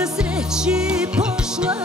ka sreći pošla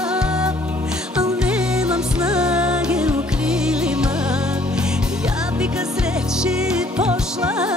Al nemam snage u krilima. Ja bi ka sreći pošla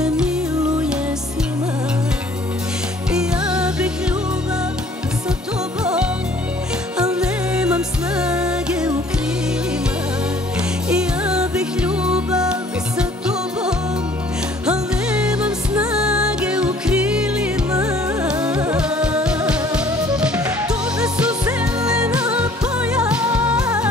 for me.